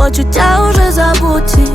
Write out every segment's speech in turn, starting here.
почуття уже забуті.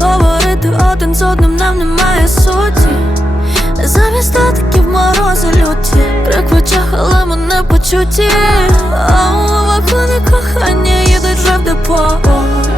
Говорити один з одним нам немає суті. Замість статиків морози люті. Крик в очах, але ми не почуті. А у вагони кохання їдуть вже в депо.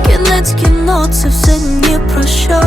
Кінець кіно, це все ні про що.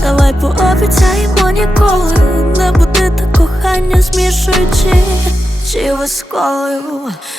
Давай пообіцяємо ніколи Не буде так кохання змішуючи. Чи висколою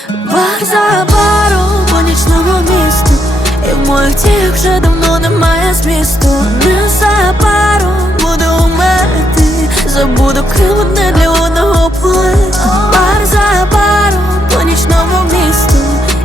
Бар за баром по нічному місту моїх діях вже давно немає змісту. Не за буду умерти Забуду ким одне для одного плив Бар за баром по нічному місту.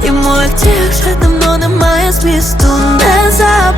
І моїх діях вже давно немає змісту. Не за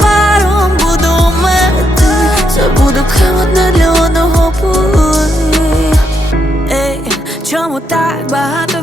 буду умерти Забуду ким одне для одного плив Ей, чому так багато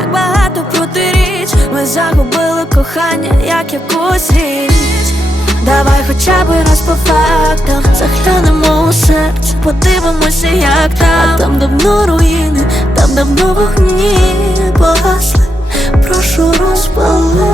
так багато протиріч? Ми загубили кохання, як якусь річ. Давай хоча б раз по фактам Заглянемо у серце, подивимося, як там. А там давно руїни, там давно вогні погасли. Прошу розпали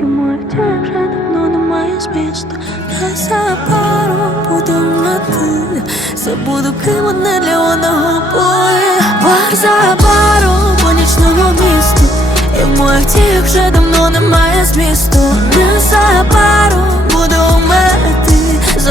і моїх дій вже давно немає змісту. Не за пару буду мати Забуду ким одне для одного бою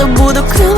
Забуду ким одне для